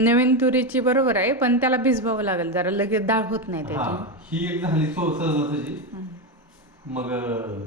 नवीन तुरीची बरोबर आहे पण त्याला भिजवावं लागेल जरा लगेच डाळ होत नाही त्याची. ही एक झाली सो सहजासहजी. मग अं,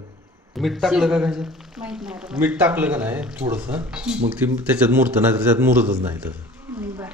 मीठ टाकलं का माहीत नाही मीठ टाकलं का नाही थोडस? मग ती त्याच्यात मुरत नाही त्याच्यात मुरतच नाही तसं.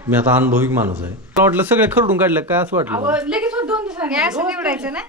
मी आता अनुभविक माणूस आहे. मला वाटलं सगळे खरडून काढलं काय असं वाटलं? अहो, लगेच होत दोन दिवसांनी. असं निवडायचं ना?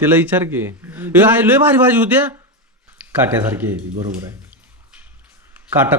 तिला विचार की. लय भारी भाजी होत्या काट्यासारखी आहे ती बरोबर आहे. काटा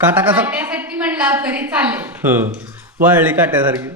काटा कसा त्यासाठी म्हणलं तरी चालेल. हं, वाळली काट्यासारखी.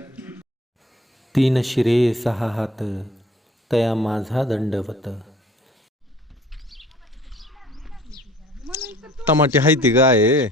तीन शिरे सहा हात तया माझा दंडवत. टमाटे आहे ती काय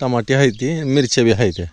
टमाटे आहे ती मिरच्या बी आहे त्या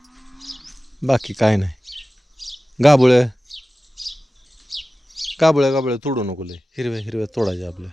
बाकी काय नाही. गाबुळ्या गाबुळ्या गाबुळ्या तोडू नको लय. हिरव्या हिरव्या तोडायच्या आपल्या.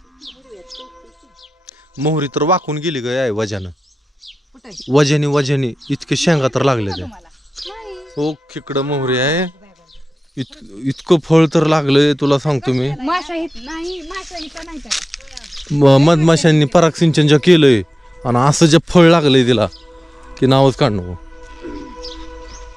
मोहरी तर वाकून गेली ग आहे वजानं. वजनी वजनी. इतके शेंगा तर लागले त्या हो खेकडं मोहरी आहे. इत इतकं फळ तर लागलंय तुला सांगतो मी. म- मधमाशांनी पराग सिंचन जे केलंय आणि असं जे फळ लागलंय तिला की नावच काढ नको.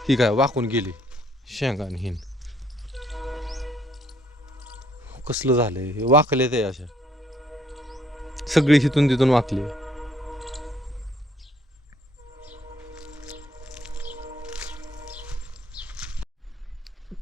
ही काय वाकून गेली शेंगा आणि हिन कसलं झालंय? हे वाकले ते अशा. सगळी हिथून तिथून वाकली.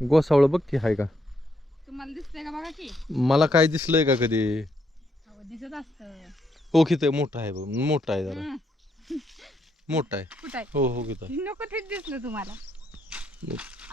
गोसावळ बघ की हाय का. तुम्हाला दिसतंय का बघा की? मला काय दिसलंय का कधी? अहो, दिसत असत. हो किती मोठा आहे बघ मोठा आहे जरा. मोठा आहे. कुठं आहे? हो हो किती नको तेच दिसलं तुम्हाला.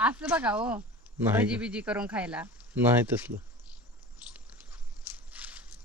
असं बघा हो नाही भजी बिजी करून खायला. नाही तसलं.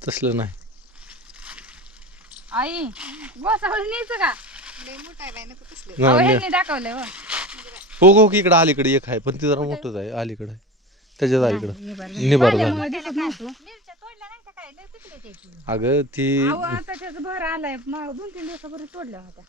तसलं नाही. आई गोसावळ न्यायचं का? ना, अहो, ने- ह्यांनी दाखवलंय हो. हो हो की इकडं अलीकडे एक आहे पण ते जरा मोठंच आहे अलीकडे. आहे त्याच्याच अलीकडं. निबार झालं. नव्हतं. अगं ती अहो आता त्याचं भर आलाय. मग दोन तीन दिवसापूर्वी तोडल्या होत्या.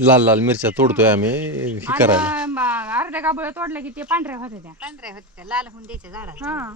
लाल लाल मिरच्या तोडतोय आम्ही हे करायला. आणि म- अर्ध्या गाबळ तोडल्या की ते पांढऱ्या होत्या त्या. पांढऱ्या होत्या लाल होऊन द्यायच्या झाडाला. हा.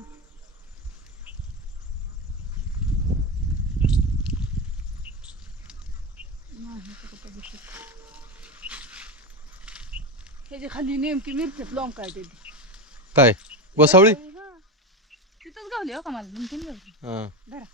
त्याच्याखाली नेमकी मिरची प्लॉम काढते ती. काय? गोसावळी? हा. तिथंच गावली हो का मला? दोन तीन गावली हा. धरा.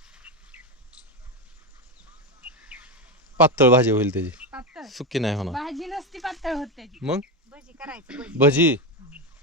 पातळ भाजी होईल त्याची. पातळ? सुकी नाही होणार. भाजी नसती पातळ होत त्याची. मग? भजी करायची भजी. भजी?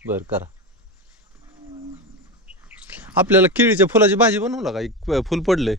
बर करा. आपल्याला केळीच्या फुलाची भाजी बनवला का एक फुल पडलंय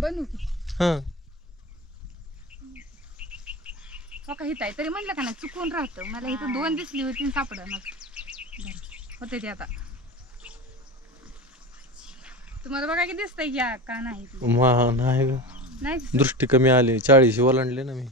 बनवू की. हा. हो का हित आहे तरी म्हणलं का ना चुकून राहतं. मला इथं दोन दिसली होती आणि सापडणार होते ते आता. तुम्हाला बघा की दिसतंय की या का नाही ते? मा- नाही ग. नाही दिसत? दृष्टी कमी आली. चाळीशी ओलांडले ना मी.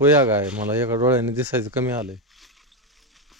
होया काय मला. एका डोळ्याने दिसायचं कमी आलंय.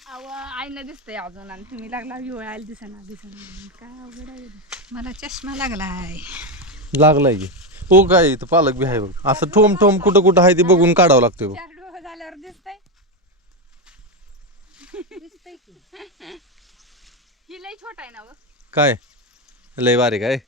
अहो आईनं दिसतंय अजून आणि तुम्ही लागला आयला दिसना दिसना. काय अवघड आहे. मला चष्मा लागलाय. लागलाय की. हो काय इथं पालक बी आहे बघ. असं ठोम ठोम कुठं कुठं आहे ते बघून काढावं लागतंय बघ. चार डोळं झाल्यावर दिसतंय. दिसतंय की. ही लई छोटा आहे ना व काय? लय बारीक आहे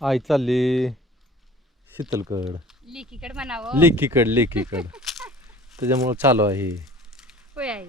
आई चालली. शीतलकड लेकीकडे म्हणावं. लेकीकड लेकीकड. त्याच्यामुळं चालू आहे. होय आई.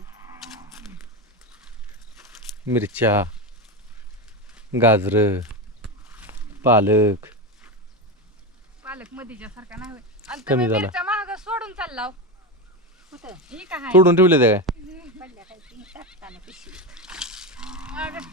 मिरच्या गाजर. पालक. पालक मधीच्या सारखा नाही होय आणि कमी तुम्ही झाला. मिरच्या महाग सोडून चालला हो. तोडून ठेवले ते काय?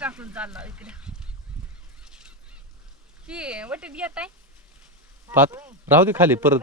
टाकून इकडे. ही वटीत घेत आहे. पात राहू दे खाली परत.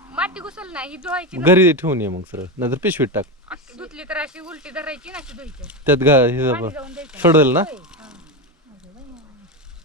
माती घुसल नाही ही धुवायची ना. घरी ठेवून ये मग सरळ नाहीतर पिशवीत टाक. अशी धुतली तर अशी उलटी धरायची ना अशी धुवायची. त्यात गा हे पाणी जाऊन द्यायचं. सडल ना?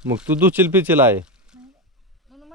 मग तू दुचिल पिचील आहे.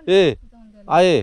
ए आहे.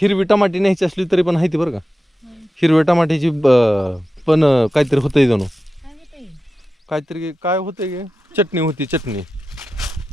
हिरवी टमाटी न्यायची असली तरी पण आहे ती बरं का? हिरव्या टमाट्याची पण काहीतरी होतंय जणू. काहीतरी काय होतंय गे? चटणी होती चटणी.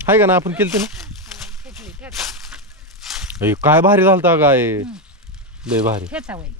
आहे का ना आपण केलं ना? अय, काय भारी झालता काय लय भारी.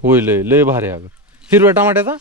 होय लय लय भारी अगं. हिरव्या टमाट्याचा?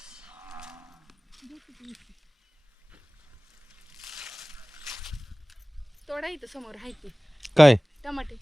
तोडा इथं समोर आहे की. काय? टमाटे.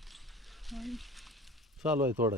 चालू आहे थोडा.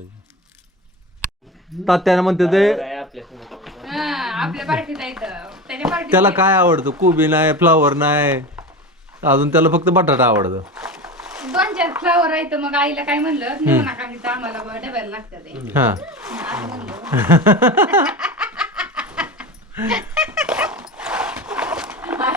तात्याने म्हणते ते हा, आपल्या पार्टीत आहे इथं. त्याच्या पार्टीत त्याला काय आवडतं? कोबी नाही फ्लावर नाही. अजून त्याला फक्त बटाटा आवडतं. दोन चार फ्लावर आहे तर मग आईला काय म्हणलं नेऊ नका इथं आम्हाला ब- डब्याला लागतं ते. हा.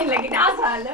किती असं आलं.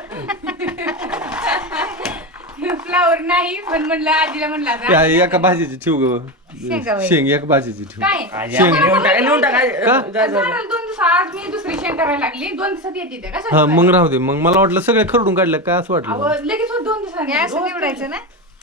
फ्लावर नाही पण म्हणलं आजीला म्हणलं आता. एका भाजीची ठेव ग. शेंगावळी. शेंग एका भाजीची ठेव. काय? शेंग. झाडाला दोन दिवस आज मी दुसरी शेंग करायला लागली. दोन दिवसात येते ते. कसं मग राहू दे. मग मला वाटलं सगळे खरडून काढलं. काय असं वाटलं? लगेच होत दोन दिवसांनी. हे असं रोज निवडायचं ना?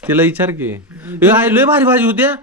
तिला विचार की. ए, आय लय भारी भाजी होत्या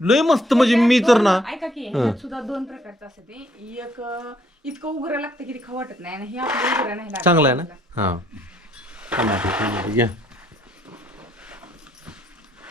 लय मस्त म्हणजे मी तर ना ऐका की ह्याच्यात सुद्धा दोन प्रकारचं असतं ते. एक अं, इतकं उग्र लागतं की ते खाऊ वाटत नाही. आणि हे आपलं उग्र नाही लागत. चांगलं आहे ना? हा. टमाटे टमाटे घ्या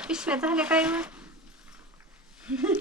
पिशव्या झाल्या काय मग?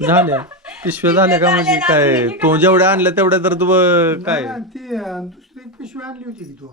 झाल्या. पिशव्या झाल्या का म्हणजे काय? तू जेवढ्या आणल्या तेवढ्या तर तू अं, काय. ती अं, दुसरी पिशवी आणली होती की तू?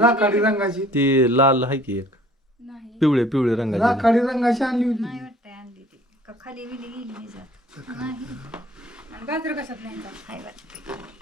राखाडी रंगाची. ती लाल आहे की एक? नाही. पिवळे पिवळे रंगाची. राखाडी रंगाची आणली होती. नाही वाटतंय आणली ती. का खाली गेली नाही जात? आणि गाजर कशात नाही जात. हाय वाटते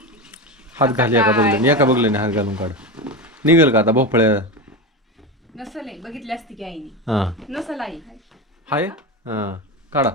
हात घाल एका बघल्याने एका बघल्याने हात घालून काढ. निघेल का आता भोपळ्या नसल आहे बघितली असती की आईने. हा. नसल आई. हाय? हा. काढा.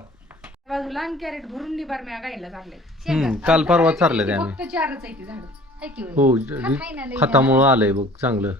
बाजूला आणि कॅरेट भरून निबार मी गायला चालले हम्म काल परवा चारले ते आम्ही फक्त चारच आहे ती झाड. हाय की होय? हो खात आहे ना लई खतामुळं आलंय बघ चांगलं.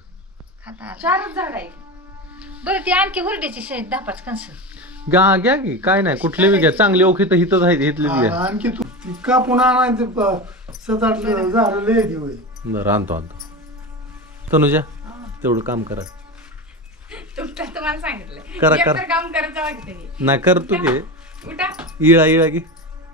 खाता आलं. चारच झाड आहे बरं ती आणखी हुरड्याची शेत दहा पाच कंस घ्या घ्या की काय नाही कुठले बी घ्या. चांगली ओळखी तर हिथंच घ्या. आणखी तू ती कापून आणायचं सात आठ झाडं लय ती होय बरं आणतो आणतो. तनुजा तेवढं काम करा. तुमच्या तुम्हाला सांगितलं करा, एक करा. तर काम करायचं वाटतं नाही करतो की उठा. इळा इळा की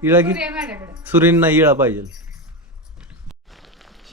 इळा की सूर्य आहे माझ्याकडे. सुरींना इळा पाहिजे.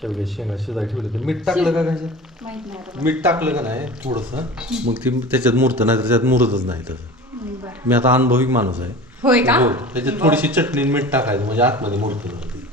शेवगे शेंगा शिजाय ठेवले तर मीठ टाकलं का माहीत नाही आता. मीठ टाकलं का नाही? थोडंसं. मग ती त्याच्यात मुरतं नाही त्याच्यात मुरतच नाही तसं. बरं. मी आता अनुभविक माणूस आहे. होय का? हो त्याच्यात थोडीशी चटणी आणि मीठ टाकायचं म्हणजे आतमध्ये मुरतं जरा ते.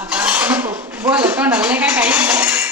आता असं नको. बोल तोंडाला नाही काय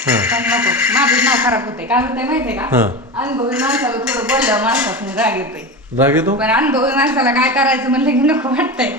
पण नको. माझंच नाव खराब होतंय. काय होतंय माहितीये का? हां. अनुभवी माणसाला थोडं बोललं राग येतोय. राग येतो? पण अनुभवी माणसाला काय करायचं म्हणलं की नको वाटतंय.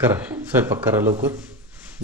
करा. स्वयंपाक करा लवकर.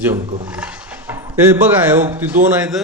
जेवण करून घे. ए बघा हे ती दोन आहेत.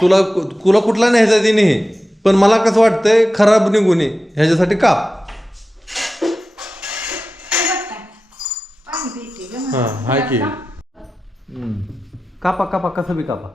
तुला तुला कुठला न्यायचा तिने? पण मला कसं वाटतंय खराब निघून ये. ह्याच्यासाठी काप. हा हाय की हम्म. कापा कापा कसं बी कापा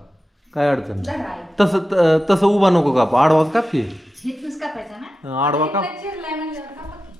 काय अडचण नाही. तसं त- तसं उभा नको कापा आडवाच काप कापायचा ना हा, आडवा काप चिरलाय म्हणल्यावर कापा की.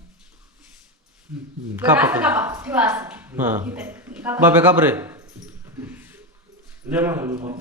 हम्म, बरं, कापा असं कापा. कापा. ठेवा असं. हा इथं. कापा. बाबे काप रे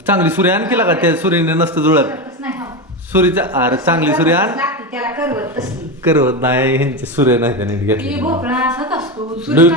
चांगली सुरी आण केला का त्या सुरीने नसतं जुळत करतच नाही हो. सुरीचा अरे चांगली सुरी आण लागते त्याला करवत तसली करवत नाही ह्यांची सुरे नाही त्याने घेतली भोपळा असाच असतो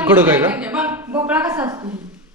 कडक आहे का? भोपळा कसा असतो?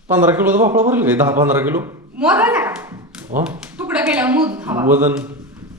पंधरा किलोचा भोपळा भरला काय दहा पंधरा किलो. मोजायचा का? हा? तुकडं केल्यावर मोजून हवा वजन.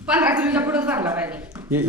पंधरा किलोच्या पुढेच भरला पाहिजे. हे-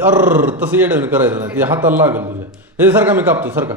अर तसं येडवून करायचं नाही. ते हाताला लागल तुझ्या. हे सरका मी कापतो सरका.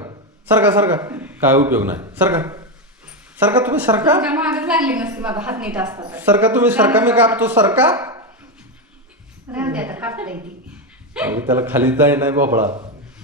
सरका सरका. काय उपयोग नाही. सरका. सरका तुम्ही सरका. तुमच्या मागच लागली नसती माझा हात नीट असता तर. सरका तुम्ही सरका मी कापतो सरका. राहू दे आता कापता येते अहो, त्याला खाली जाय नाही भोपळा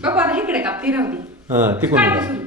बाबा आता इकडे कापती राहू दे. हा तिकडून जा. सुरू?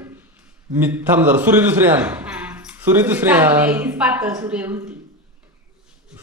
मी थांब जरा सुरी दुसरी आण. हा. सुरी दुसरी आण. हीच पातळ सूर्य होती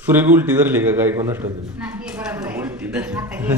सुरी बी उलटी धरली का काय कोण असतं ते? नाही हे बरोबर आहे. आता हे.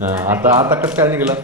हा, आता आता कसं काय निघाला?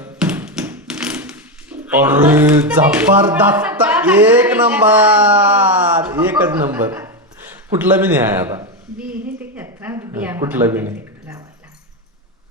अरे जबरदस्त. एक नंबर. एकच नंबर. कुठला बी नाही आहे आता. कुठला बी नाही.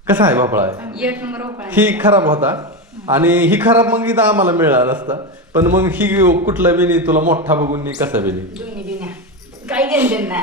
कसा आहे बापळा? आहे एक नंबर ओपळा ही खराब होता. आणि ही खराब मग इथं आम्हाला मिळाला नसता पण मग ही कुठला बी नाही तुला मोठा बघून नाही कसा बी नाही.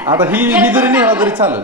आता ही ही जरी निघाला तरी चालेल.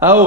हो अहो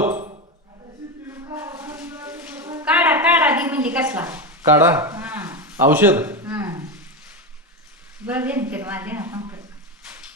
काढा म्हणजे कसला? काढा. हा. औषध? हा ते माझे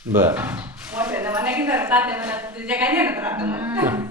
बर मोठ्यानं म्हणा की जरा तात्या म्हणा तुझ्या काय ध्यानात राहतं मग.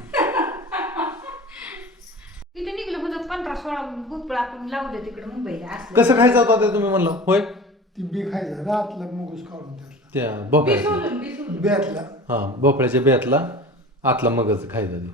तिथे निघलं होतं पंधरा सोळा भोपळा आपण लावलं तिकडे मुंबईला कसं खायचं होता ते तुम्ही म्हणलं होय ती बी खायचं रातला मुगूस काढून त्यातला त्या भोपळ्याच्या सोलून बी सोलून ब्यातला हा भोपळ्याच्या बियातला आतला मगच खायचा ते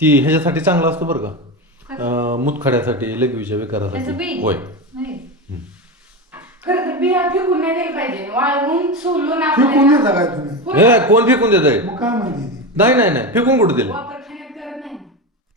ती ह्याच्यासाठी चांगला असतो बरं का अं, मुतखड्यासाठी लघवीच्या त्याचं विकारासाठी बी? होय नाही. खरं तर बिया फेकून नाही दिलं पाहिजे. वाळवून सोलून फेकून आपण देता काय तुम्ही? हे कोण फेकून देत आहे मग काय म्हणते ती? नाही नाही नाही. फेकून कुठं दिलं? वापर खाण्यात करत नाही.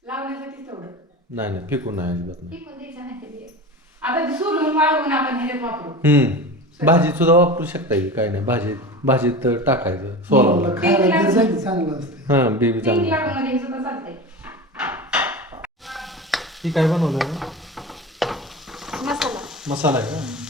लावण्यासाठी तेवढं. नाही नाही. फेकून नाही अजिबात नाही. फेकून द्यायचं नाही ते बिया. आता ते सोलून वाळवून आपण ह्याच्यात वापरू. हम्म. भाजीत सुद्धा वापरू शकता की काय नाही? भाजीत भाजीत टाकायचं सोलावं. मुलाला खायला ते जायचं चांगलं असतं हा बी बी तीन चांगलं. लाडू मध्ये हे सुद्धा चालतंय. ही काय बनवलं मसाला. मसाला आहे का.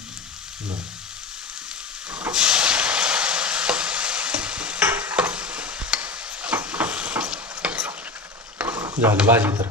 झाली भाजी तर.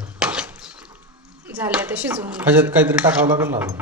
झाले आता शिजवून. ह्याच्यात काहीतरी टाकावं लागेल ना अजून.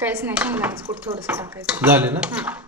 काहीच नाही शेंगदाण्याच कुठं थोडंसं टाकायचं. झाले ना?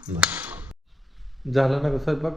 बरं. झालं ना का स्वयंपाक?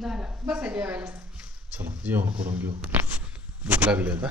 झालं. बसा जेवायला. चला जेवण करून घेऊ. भूक लागली आता.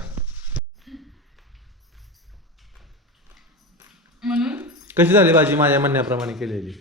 म्हणून कशी झाली भाजी माझ्या म्हणण्याप्रमाणे केलेली?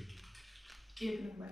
एक नंबर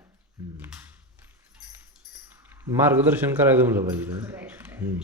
मार्गदर्शन करायला जमलं पाहिजे हम्म.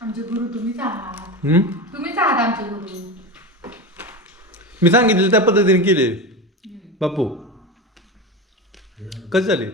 आमचे गुरु तुम्हीच आहात. हम्म? तुम्हीच आहात आमचे गुरु. मी सांगितलं त्या पद्धतीने केले. बापू. कशी झाली?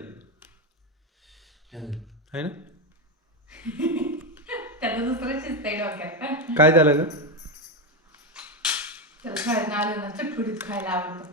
आहे ना? त्याला दुसरं शिजतंय डोक्यात. काय झालं ग? त्याला खायला आलं ना चटपटीत खायला आवडतं.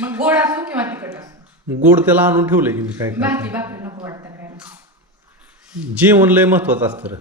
मग गोड असो किंवा तिखट असो. गोड त्याला आणून ठेवलंय की मी काय काय भाजी भाकरी नको वाटतं खायला. जेवण लय महत्वाचं असतं रे.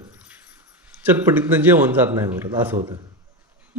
चटपटीतनं जेवण जात नाही बरं असं होतं.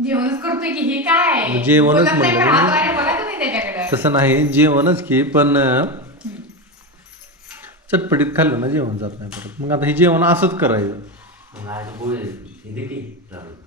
जेवणच करतोय की हे काय? जेवणच बोलत नाही म्हणलं पण मी. हात वारे बघा तुम्ही त्याच्याकडे. तसं नाही जेवणच की पण अं, चटपटीत खाल्लं ना जेवण जात नाही परत मग आता हे जेवण असंच करायचं.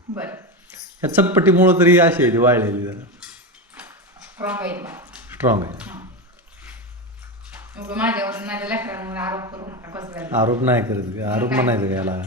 बरं. ह्या चटपटीमुळं तरी अशी आहे ती वाळलेली जरा. स्ट्रॉंग आहे स्ट्रॉंग आहे. मग माझ्यावरून माझ्या लेकरांवर आरोप करू नका कसं झालं आरोप नाही करत. आरोप म्हणायचं का याला?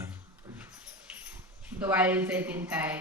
वाळीचं आहे ते काय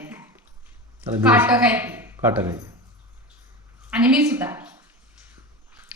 त्याला काट दिवस काय ते. काटा काय? आणि मी सुद्धा.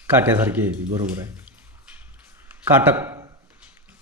काट्यासारखी आहे ती बरोबर आहे. काटा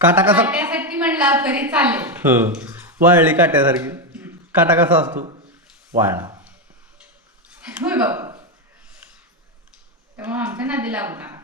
काटा कसा? त्यासाठी म्हणलं तरी चालेल. हं. वाळली काट्यासारखी. काटा कसा असतो? वाळला होय बाबू तेव्हा आमच्या नादी लागू नका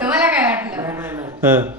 तुम्हाला काय वाटलं हं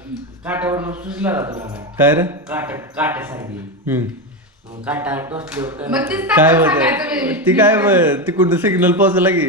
काट्यावरून सुचला का तुला काय काय रे काट्या काट्यासारखी हं. मग काटा टोचल्यावर काय तीच काय सांगायचं. ती काय ब- ती कुठं सिग्नल पोहोचला की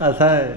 असं आहे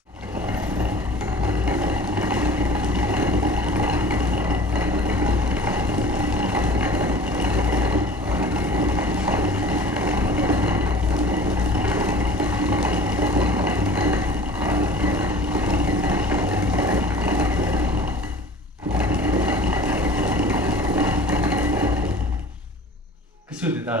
कशी होती डाळ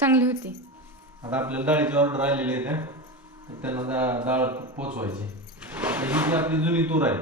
चांगली होती. आता आपल्याला डाळीची ऑर्डर आलेली आहे त्या. तर त्यांना डाळ डाळ पोचवायची. ही जी आपली जुनी तूर आहे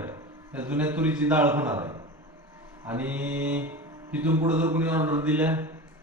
त्या जुन्या तुरीची डाळ होणार आहे. आणि तिथून पुढे जर कोणी ऑर्डर दिल्या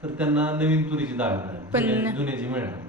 तर त्यांना नवीन तुरीची डाळ मिळेल. पण- जुन्या- जुन्याची मिळणार नाही.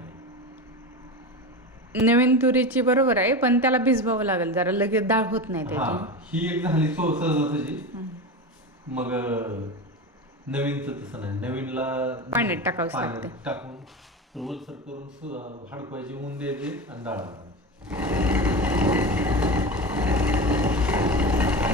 नवीन तुरीची बरोबर आहे पण त्याला भिजवावं लागेल. जरा लगेच डाळ होत नाही हा त्याची. ही एक झाली सो सहजासहजी. मग अं, नवीनचं तसं नाही. नवीनला पाण्यात टाकावंच पाण्यात लागतं. टाकून ओलसर करून सु- हडकवायची ऊन द्यायचे आणि डाळ.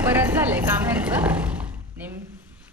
बरंच झालंय काम ह्यांचं. नेम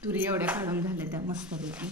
तुरी एवढ्या काढून झाल्या त्या मस्तपैकी.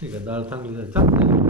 ठीक आहे डाळ चांगली झाली. चांगली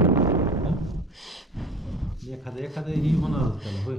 एखादं एखादं ही होणारच त्याला होय.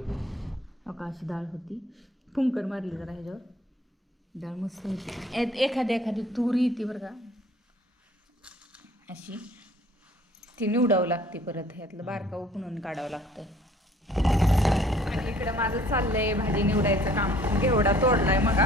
अका अशी डाळ होती. फुंकर मारली जरा ह्याच्यावर. डाळ मस्त होती. ए- एखादी एखादी तुरी येते बरं का. अशी. ती निवडावं लागते परत ह्यातलं बारका उकणून काढावं लागतं. आणि इकडं माझं चाललंय भाजी निवडायचं काम. घेवडा तोडलाय मगा.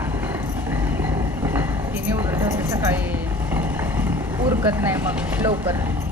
ती निवडून ठेवते सकाळी. उरकत नाही मग लवकर.